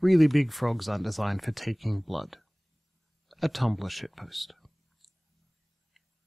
really big frogs aren't designed for taking blood. A Tumblr shitpost.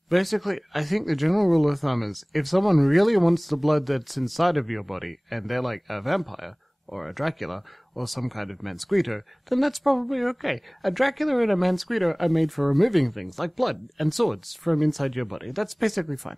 Basically, I think the general rule of thumb is if someone really wants the blood that's inside of your body and they're like a vampire, or a Dracula, or some kind of Mansquito, then that's probably okay. A Dracula and a Mansquito are made for removing things like blood and swords from inside your body. That's basically fine.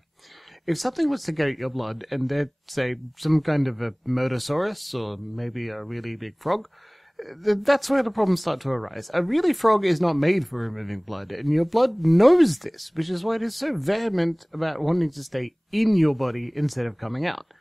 If something was to get at your blood and they're, say, some kind of a Murdersaurus or maybe a really big frog, that's where the problems start to arise. A really frog is not made for removing blood, and your blood knows this, which is why it is so vehement about wanting to stay in your body instead of coming out.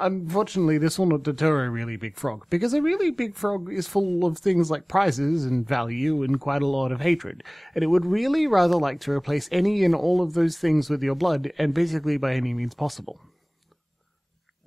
Unfortunately, this will not deter a really big frog, because a really big frog is full of things like prizes and value and quite a lot of hatred, and it would really rather like to replace any and all of those things with your blood, and basically by any means possible.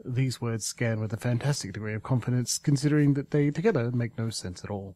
These words scan with a fantastic degree of confidence, considering that they together make no sense at all.